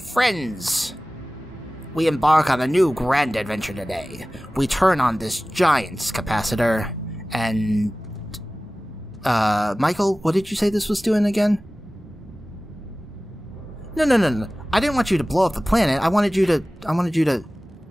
Friends, we embark on a new grand adventure today. We turn on this giant's capacitor, and... Uh, Michael, what did you say this was doing again? No, no, no, no. I didn't want you to blow up the planet. I wanted you to... I wanted you to...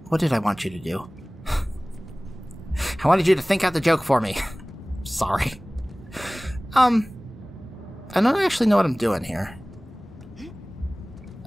What did I want you to do? I wanted you to think out the joke for me. Sorry. Um... I don't actually know what I'm doing here.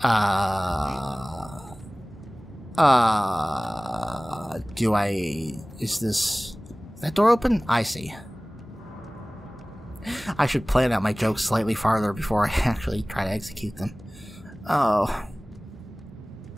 Uh... Uh... Do I... Is this... Is that door open? I see. I should plan out my jokes slightly farther before I actually try to execute them. Oh.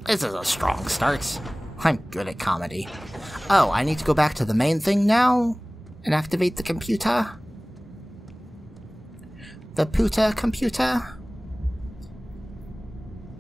This is a strong start. I'm good at comedy. Oh, I need to go back to the main thing now? And activate the computer? The puta computer?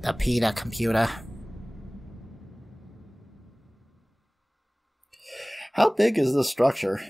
The PETA computer. How big is this structure?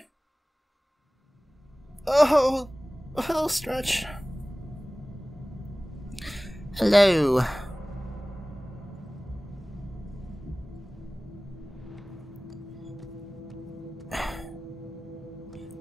Oh, oh, stretch. Hello.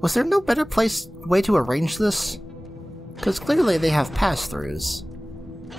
Was there no better place way to arrange this? Because clearly they have pass-throughs.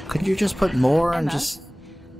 Couldn't you just put more and just...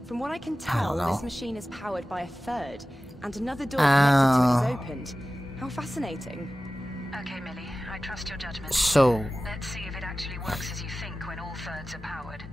From what I can tell, don't this machine is powered by a third, and another door Oh. connected to it is opened. How fascinating. Okay, Millie, I trust your judgment. So... Let's see if it actually works as you think when all thirds are powered.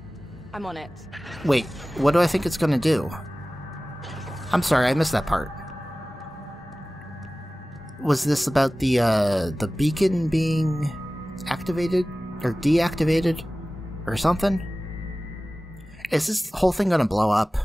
I'm on it. Wait, what do I think it's gonna do? I'm sorry, I missed that part. Was this about the, uh, the beacon being activated? Or deactivated? Or something? Is this whole thing gonna blow up?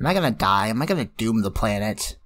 Am I gonna die? Am I gonna doom the planet?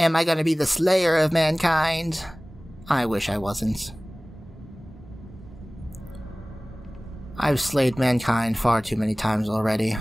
Am I gonna be the slayer of mankind? I wish I wasn't. I've slayed mankind far too many times already.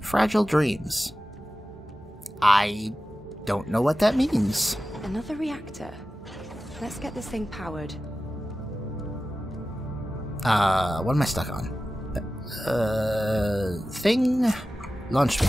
Fragile dreams. I don't know what that means. Another reactor. Let's get this thing powered. Uh, what am I stuck on? Uh, thing? Launch me.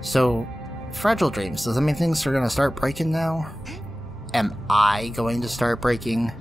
So, fragile dreams. Does that mean things are gonna start breaking now? Am I going to start breaking?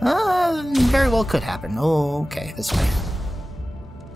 Uh, very well could happen. Okay, this way.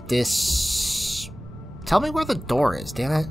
This... Tell me where the door is, damn it.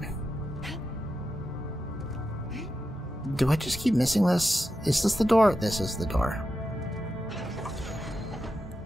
Do I just keep missing this? Is this the door? This is the door.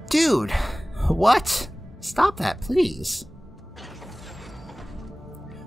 Dude! What? Stop that, please.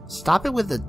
Stop it with the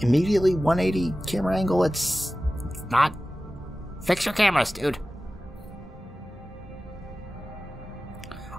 immediately 180 camera angle. It's not. Fix your cameras, dude.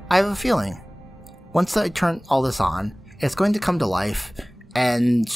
I have a feeling once I turn all this on, it's going to come to life and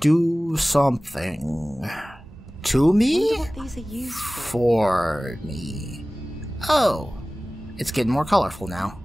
do something to me what these are used for. for me. Oh, it's getting more colorful now.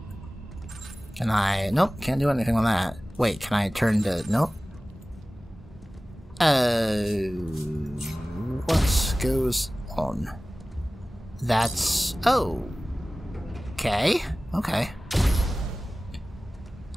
Can I? Nope, can't do anything with that. Wait, can I turn to? Nope. Uh, what goes on? That's oh. Okay, okay.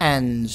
And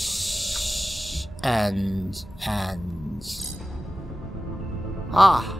and and ah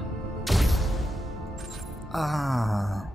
ah.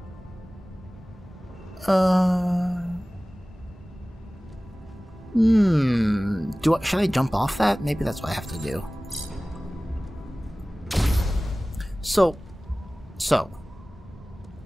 Uh. Hmm. Do I, should I jump off that? Maybe that's what I have to do. So, so,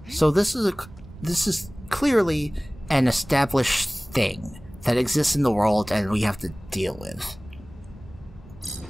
so this is a this is clearly an established thing that exists in the world, and we have to deal with.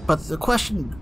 But the question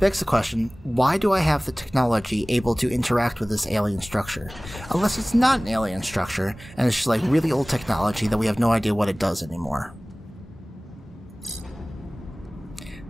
begs the question, why do I have the technology able to interact with this alien structure? Unless it's not an alien structure, and it's just like really old technology that we have no idea what it does anymore.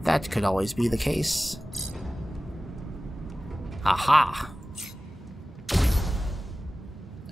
That could always be the case. Aha!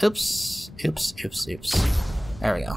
Oops, oops, oops, oops. There we go.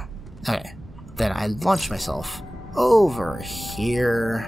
Okay. Then I launch myself over here.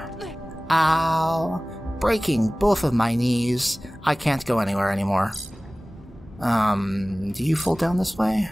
Ow! Breaking both of my knees. I can't go anywhere anymore. Um, do you fall down this way?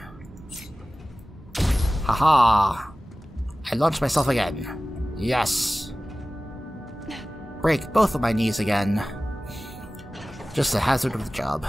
Haha! I launched myself again. Yes. Break both of my knees again. Just a hazard of the job.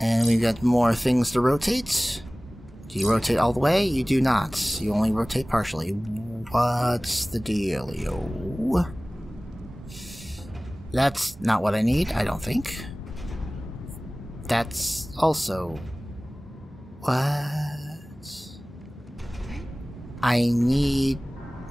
And we've got more things to rotate. Do you rotate all the way? You do not. You only rotate partially. What's the dealio? That's not what I need, I don't think. That's also... What? I need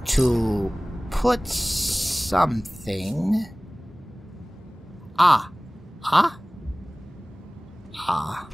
to put something... Ah. Ah? Ah.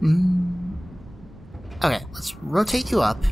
Hmm. Okay, let's rotate you up,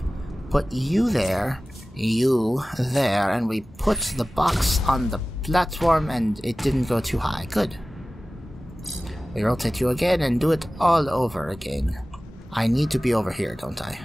put you there, you there, and we put the box on the platform and it didn't go too high. Good. We rotate you again and do it all over again. I need to be over here, don't I?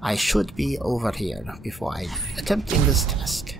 I should be over here before I attempting this task.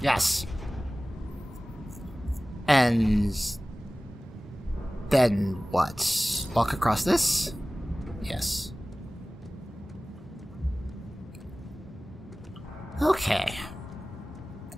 Yes. And then what? Walk across this? Yes. Okay.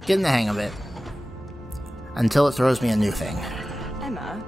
Getting the hang of it. Until it throws me a new thing. Emma,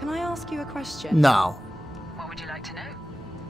can I ask you a question? No. What would you like to know?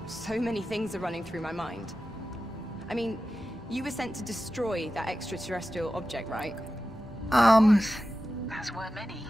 So many things are running through my mind. I mean, you were sent to destroy that extraterrestrial object, right? Um, As were many.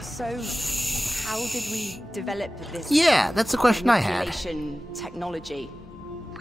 So, how did we develop this yeah, that's the question I had. manipulation technology?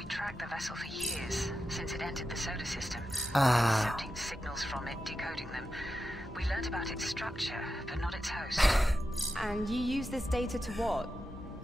We tracked the vessel for years, since it entered the solar system. Ah. Accepting signals from it, decoding them. We learned about its structure, but not its host. And you use this data to what?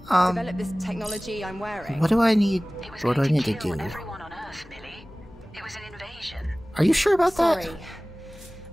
Um, Develop this technology I'm wearing? what do I need? What do I need to kill do? everyone on Earth, Millie. It was an invasion. Are you sure about Sorry. that?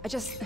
I just...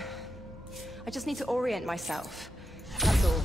I just need to orient myself. That's all.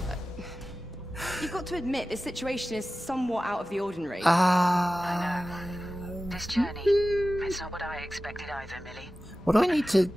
You've got to admit, this situation is somewhat out of the ordinary. Ah. Uh, This journey, it's not what I expected either, Millie. what do I need to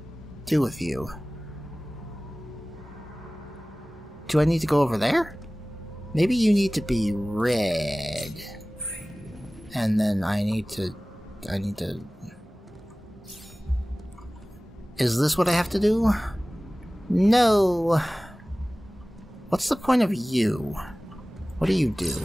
do with you? Do I need to go over there? Maybe you need to be red. And then I need to... I need to... Is this what I have to do? No. What's the point of you? What do you do?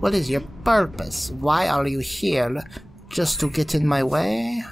What is your purpose? Why are you here? Just to get in my way?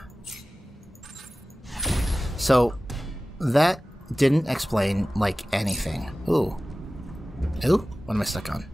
So, that didn't explain, like, anything. Ooh. Ooh? What am I stuck on?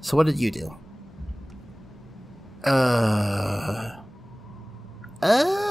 So what did you do? Uh... Uh...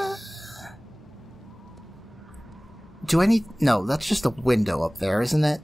Do I need... No, that's just a window up there, isn't it?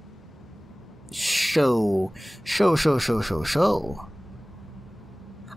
Show. Show, show, show, show, show.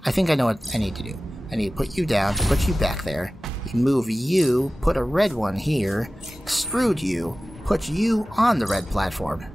I think I know what I need to do. I need to put you down, put you back there, move you, put a red one here, extrude you, put you on the red platform.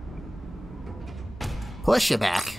Push you back.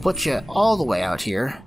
Put you all the way out here.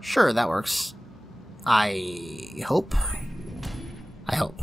Sure, that works. I hope. I hope.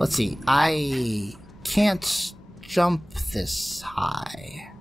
Let's see. I can't jump this high.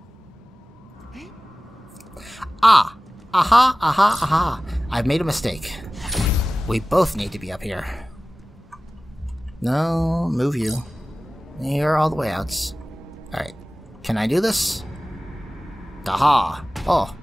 Ah! Aha! Aha! Aha! I've made a mistake. We both need to be up here. No, move you. You're all the way out. Alright. Can I do this? Aha! Oh.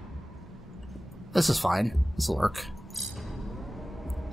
This is fine. This'll work.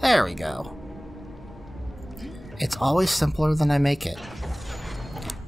There we go. It's always simpler than I make it.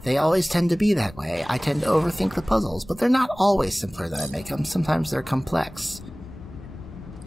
They always tend to be that way. I tend to overthink the puzzles, but they're not always simpler than I make them. Sometimes they're complex.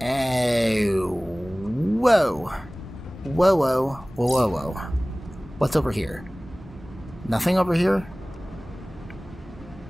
Oh, whoa. Whoa, whoa, whoa, whoa, whoa. What's over here? Nothing over here?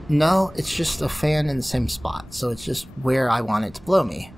No, it's just a fan in the same spot, so it's just where I want it to blow me.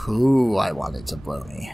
Who I wanted to blow me.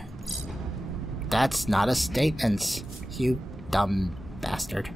That's not a statement, you dumb bastard.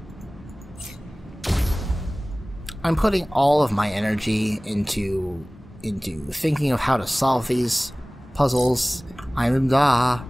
I'm putting all of my energy into into thinking of how to solve these puzzles. I'm ah.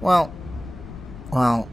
Well, well,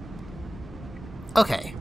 Okay.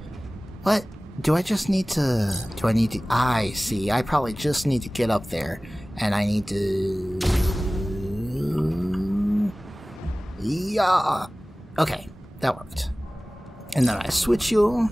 What? Do I just need to... Do I need to... I see. I probably just need to get up there. And I need to... Yeah. Okay. That worked. And then I switch you.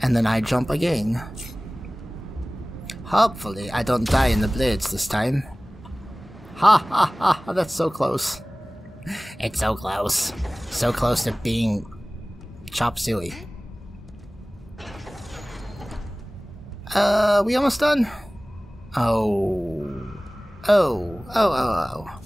And then I jump again. Hopefully I don't die in the blades this time. Ha ha ha, that's so close. It's so close. So close to being chop suey. Uh, we almost done? Oh. Oh. Oh, oh, oh.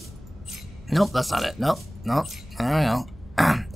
Nope, that's not it. Nope. Nope. I don't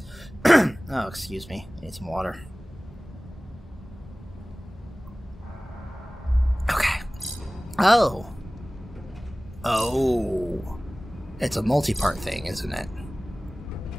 know. oh, excuse me. I need some water. Okay. Oh. Oh. It's a multi-part thing, isn't it?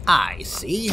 I see.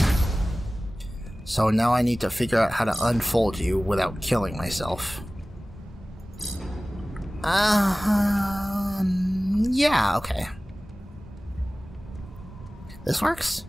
So now I need to figure out how to unfold you without killing myself. Um, yeah, okay. This works?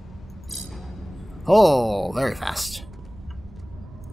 Oh, very fast.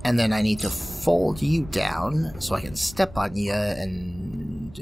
And then I need to fold you down so I can step on you and...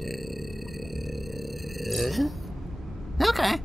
Uh, okay.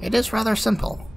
It is rather simple.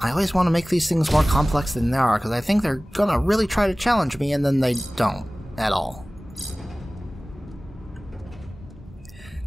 I always want to make these things more complex than they are, because I think they're gonna really try to challenge me, and then they don't. At all.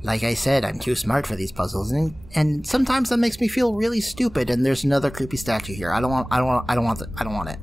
Like I said, I'm too smart for these puzzles, and and sometimes that makes me feel really stupid. And there's another creepy statue here. I don't want. I don't want. I don't want it. I don't want it.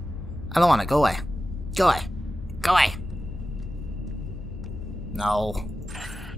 I don't want it. Go away. Go away. Go away. No.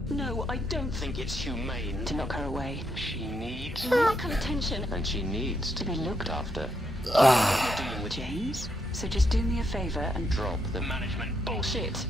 No, I don't think it's humane to knock her away. She needs Medical attention. and she needs to be looked after. You're dealing with James, so just do me a favor and drop the management bullshit.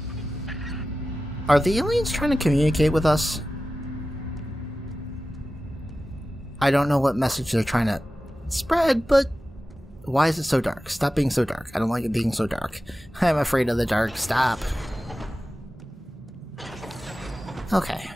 Are the aliens trying to communicate with us? I don't know what message they're trying to spread, but why is it so dark? Stop being so dark. I don't like it being so dark. I'm afraid of the dark. Stop. Okay.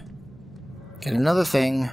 Get another thing.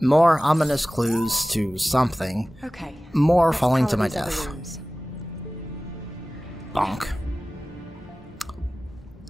More ominous clues to something. Okay. More let's falling to my death. Bonk.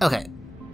Okay.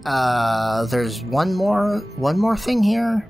Uh, there's one more, one more thing here.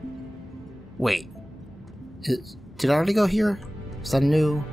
Wait. Did I already go here? Is that new?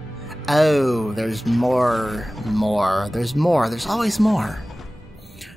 Oh, there's more, more. There's more. There's always more.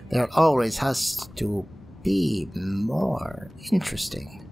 There always has to be more. Interesting.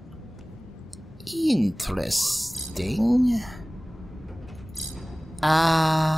Interesting. Ah.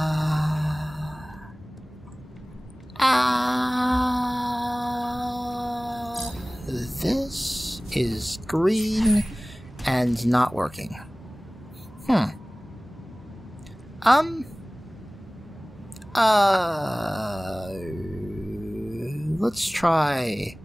Ah. this is green and not working. Um. Uh. Let's try.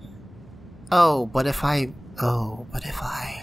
Oh, but if I. Oh, but if I.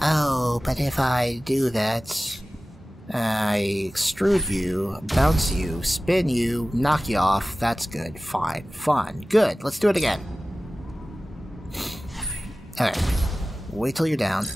Oh, but if I do that. I extrude you, bounce you, spin you, knock you off. That's good. Fine. Fun. Good. Let's do it again. Alright. Wait till you're down.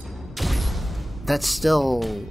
That's still.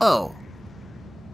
Oh.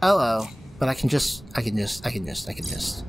Oh oh. But I can just. I can just. I can just. I can just.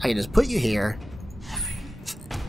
I can just put you here.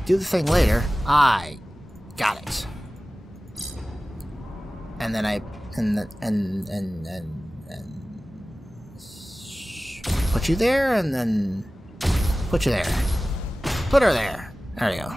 Do the thing later. I got it. And then I. And then. And. And. And. and put you there, and then. Put you there. Put her there. There you go.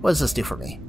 What does this do for me?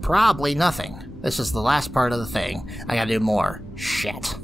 Probably nothing. This is the last part of the thing. I gotta do more. Shit.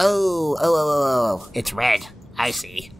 Oh, oh, oh, oh, oh. It's red. I see.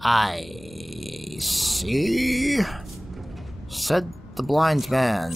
I see. Said the blind man,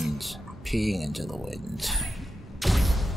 peeing into the wind.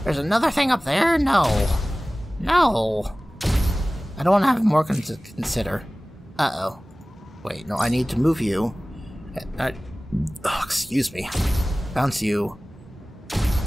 There's another thing up there? No. No. I don't want to have more con- to consider. Uh oh. Wait, no, I need to move you. I, I- oh, excuse me. Bounce you.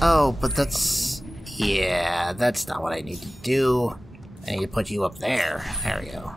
Oh, but that's. Yeah, that's not what I need to do. Need to put you up there. There we go.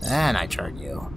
Then I turn you.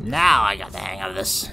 Now I got the hang of this.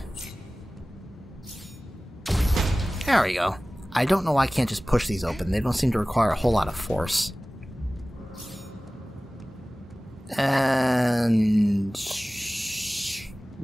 There we go. I don't know why I can't just push these open. They don't seem to require a whole lot of force. And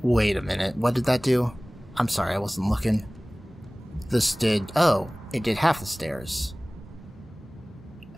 wait a minute, what did that do? I'm sorry, I wasn't looking. This did oh, it did half the stairs.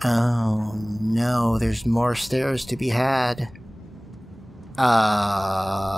Oh no, there's more stairs to be had. Uh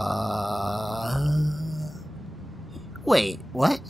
Wait, what?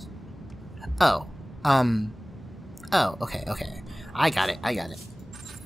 Oh, um Oh, okay, okay. I got it, I got it.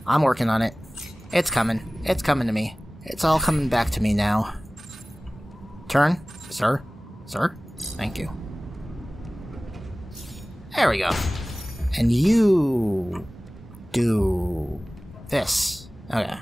I'm working on it. It's coming. It's coming to me. It's all coming back to me now. Turn, sir. Sir? Thank you. There we go. And you do this. Okay.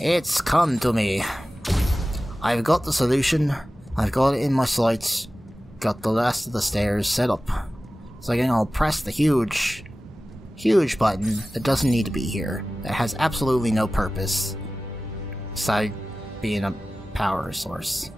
It's come to me. I've got the solution. I've got it in my sights. Got the last of the stairs set up. So again, I'll press the huge, huge button that doesn't need to be here. That has absolutely no purpose. Aside being a power source.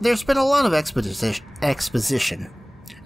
There's been a lot of exposition, exposition,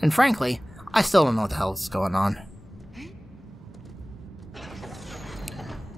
and frankly, I still don't know what the hell is going on.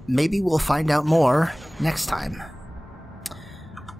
Maybe we'll find out more next time.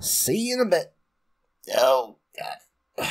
See you in a bit. Oh, God.